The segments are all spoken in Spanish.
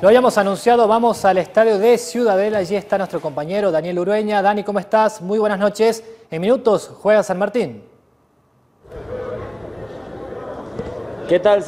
Lo habíamos anunciado, vamos al estadio de Ciudadela. Allí está nuestro compañero Daniel Urueña. Dani, ¿cómo estás? Muy buenas noches. En minutos juega San Martín. ¿Qué tal,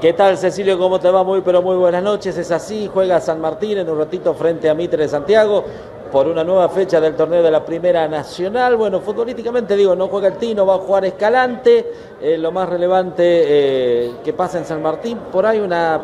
¿Qué tal, Cecilio? ¿Cómo te va? Muy, pero muy buenas noches. Es así, juega San Martín en un ratito frente a Mitre de Santiago por una nueva fecha del torneo de la Primera Nacional. Bueno, futbolísticamente digo, no juega el Tino, va a jugar Escalante. Eh, lo más relevante eh, que pasa en San Martín, por ahí una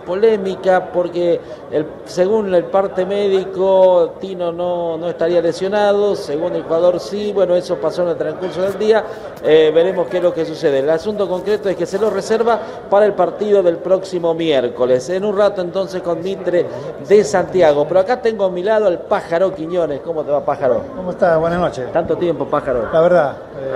polémica porque el, según el parte médico Tino no, no, estaría lesionado, según el jugador sí, bueno, eso pasó en el transcurso del día, eh, veremos qué es lo que sucede. El asunto concreto es que se lo reserva para el partido del próximo miércoles, en un rato entonces con Mitre de Santiago, pero acá tengo a mi lado al Pájaro Quiñones, ¿cómo te va Pájaro? ¿Cómo estás? Buenas noches. Tanto tiempo Pájaro. La verdad, eh,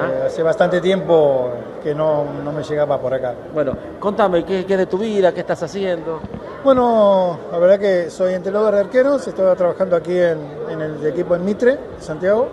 ¿Ah? hace bastante tiempo que no, no, me llegaba por acá. Bueno, contame, ¿qué, ¿qué, de tu vida? ¿Qué estás haciendo? Bueno, la verdad que soy entrenador de arqueros, estoy trabajando aquí en, en el equipo en Mitre, Santiago,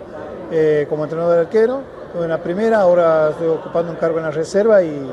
eh, como entrenador de arquero. Estuve en la primera, ahora estoy ocupando un cargo en la reserva y,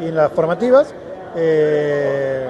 y en las formativas. Eh,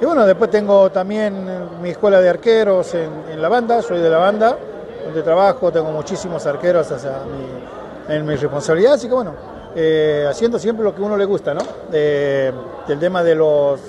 y bueno, después tengo también mi escuela de arqueros en, en, la banda, soy de la banda, donde trabajo, tengo muchísimos arqueros hacia mi, en mi responsabilidad, así que bueno, eh, haciendo siempre lo que uno le gusta, ¿no? Eh, el tema de los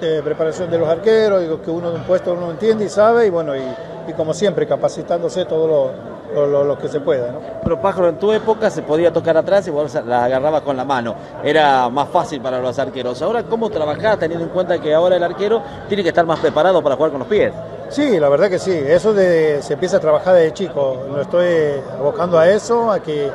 de preparación de los arqueros, digo, que uno de un puesto uno entiende y sabe, y bueno, y, y como siempre, capacitándose todo lo, lo, lo, lo, que se pueda. ¿no? Pero Pájaro, en tu época se podía tocar atrás y vos la agarrabas con la mano, era más fácil para los arqueros. Ahora, ¿cómo trabajás teniendo en cuenta que ahora el arquero tiene que estar más preparado para jugar con los pies? Sí, la verdad que sí, eso de, se empieza a trabajar desde chico, lo estoy abocando a eso, a que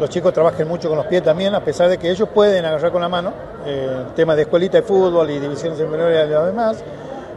los chicos trabajen mucho con los pies también, a pesar de que ellos pueden agarrar con la mano, eh, tema de escuelita de fútbol y divisiones inferiores y demás,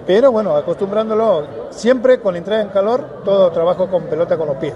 pero bueno, acostumbrándolo, siempre con entrada en calor, todo trabajo con pelota con los pies.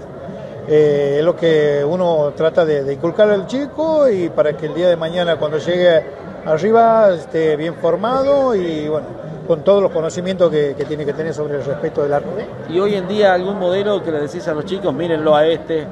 Eh, es lo que uno trata de, de, inculcar al chico y para que el día de mañana cuando llegue arriba esté bien formado y bueno, con todos los conocimientos que, que tiene que tener sobre el respeto del arco. ¿Y hoy en día algún modelo que le decís a los chicos, mírenlo a este,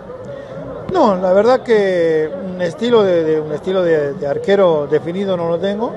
no, la verdad que un estilo de, de un estilo de, de, arquero definido no lo tengo,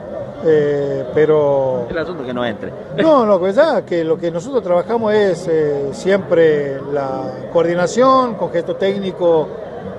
eh, pero el asunto que no entre. No, lo que es que lo que nosotros trabajamos es eh, siempre la coordinación con gesto técnico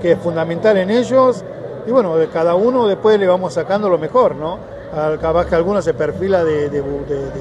que es fundamental en ellos y bueno, de cada uno después le vamos sacando lo mejor, ¿no? Capaz que alguno se perfila de, de,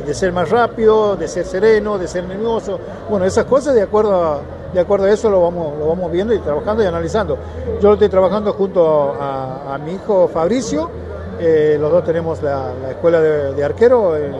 de, ser más rápido, de ser sereno, de ser nervioso. Bueno, esas cosas de acuerdo a, de acuerdo a eso lo vamos, lo vamos viendo y trabajando y analizando. Yo lo estoy trabajando junto a, mi hijo Fabricio, eh, los dos tenemos la, la escuela de, arquero, eh,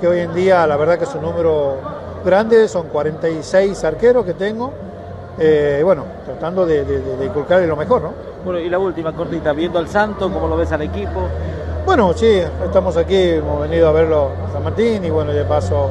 que hoy en día la verdad que es un número grande, son 46 arqueros que tengo. Eh, bueno, tratando de, inculcarle lo mejor, ¿no? Bueno, y la última cortita, viendo al Santo, ¿cómo lo ves al equipo? Bueno, sí, estamos aquí, hemos venido a verlo a San Martín y bueno, de paso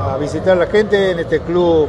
a visitar a la gente en este club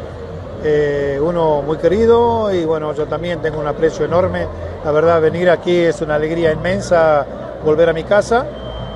eh, uno muy querido y bueno, yo también tengo un aprecio enorme. La verdad, venir aquí es una alegría inmensa volver a mi casa.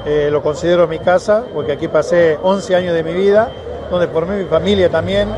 Eh, lo considero mi casa porque aquí pasé 11 años de mi vida, donde formé mi familia también,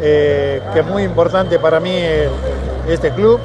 eh, que es muy importante para mí este club.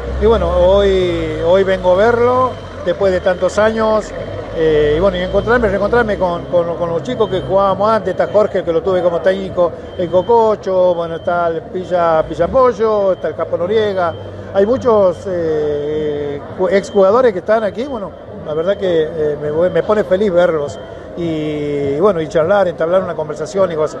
Y bueno, hoy, hoy vengo a verlo después de tantos años. Eh, y bueno, y encontrarme, reencontrarme con, con, con, los chicos que jugábamos antes, está Jorge que lo tuve como técnico en Cococho, bueno, está el Pilla, Pillapollo, está el Capo Noriega, hay muchos eh, exjugadores que están aquí, bueno, la verdad que eh, me, me, pone feliz verlos y, y, bueno, y charlar, entablar una conversación y cosas.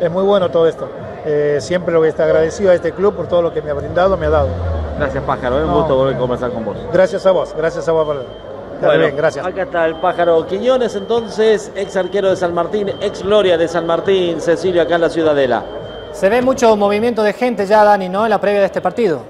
Es muy bueno todo esto. Eh, siempre lo que está agradecido a este club por todo lo que me ha brindado, me ha dado. Gracias Pájaro, es un gusto volver a conversar con vos. Gracias a vos, gracias a vos. Por... Bueno, bien, gracias. Acá está el pájaro Quiñones, entonces, ex arquero de San Martín, ex gloria de San Martín, Cecilio, acá en la Ciudadela. Se ve mucho movimiento de gente ya, Dani, ¿no? En la previa de este partido.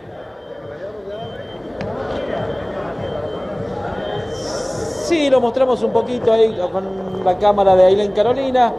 Sí, lo mostramos un poquito ahí con la cámara de Ailén Carolina,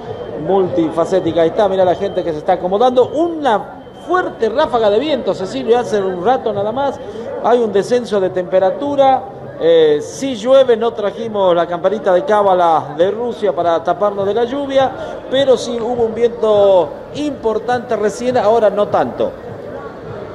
multifacética. Ahí está, mira la gente que se está acomodando. Una fuerte ráfaga de viento, Cecilio, hace un rato nada más. Hay un descenso de temperatura. Eh, si llueve, no trajimos la campanita de cábala de Rusia para taparnos de la lluvia, pero sí hubo un viento importante recién, ahora no tanto.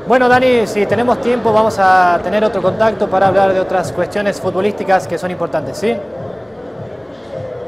Bueno, Dani, si tenemos tiempo, vamos a tener otro contacto para hablar de otras cuestiones futbolísticas que son importantes, ¿sí?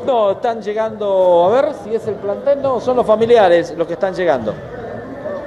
No, están llegando, a ver si es el plantel, no, son los familiares los que están llegando.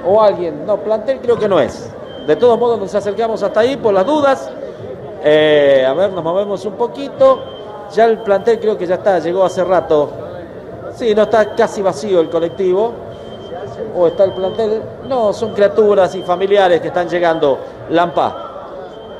O alguien, no, plantel creo que no es. De todos modos nos acercamos hasta ahí por las dudas. Eh, a ver, nos movemos un poquito. Ya el plantel creo que ya está, llegó hace rato. Sí, no está casi vacío el colectivo. ¿O está el plantel? No, son criaturas y familiares que están llegando. Lampa.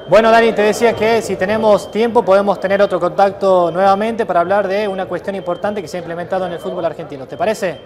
Bueno, Dani, te decía que si tenemos tiempo podemos tener otro contacto nuevamente para hablar de una cuestión importante que se ha implementado en el fútbol argentino. ¿Te parece?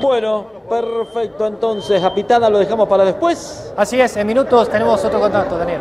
Bueno, perfecto. Entonces, a Pitana lo dejamos para después. Así es, en minutos tenemos otro contacto, Daniel.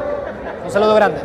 Un saludo grande.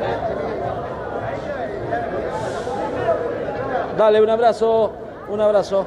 Dale, un abrazo, un abrazo.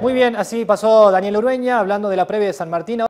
Muy bien, así pasó Daniel Urueña hablando de la previa de San Martín.